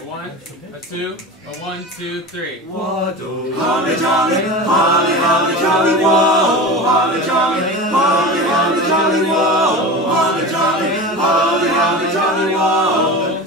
A one, a two, a one, two, three. Holly jolly, holly, holly jolly, whoa. Holly jolly, holly, holly jolly, whoa. Holly jolly, holly, holly jolly, whoa.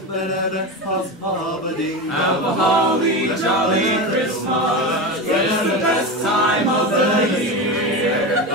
Have a holly jolly Christmas. It's the best time of the year.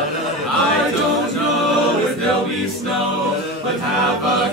I don't know if there'll be snow, but have a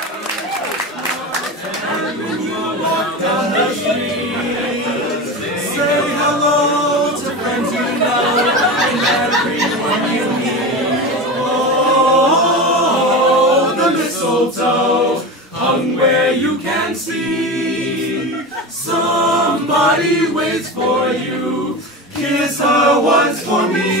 mistletoe hung where you can see. Somebody waits for you. Kiss her once for me.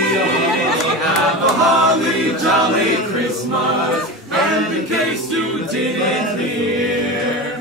Have a holly jolly Christmas. And in case you didn't hear,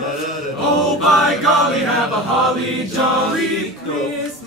oh by golly, have a holly jolly Christmas.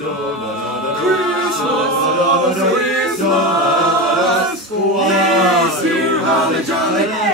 Christmas, Christmas. Yes, dear holly jolly,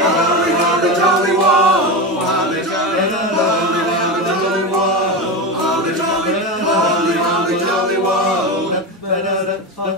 Oh,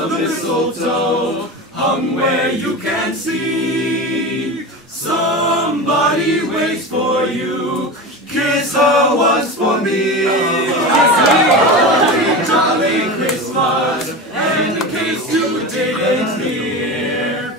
the mistletoe hung where you can see. Somebody waits for you. Kiss her once for me. Holly jolly Christmas, and in case you didn't hear,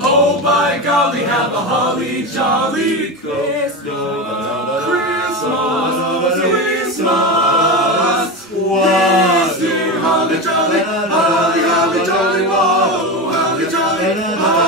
oh by golly, have a holly jolly Christmas, da da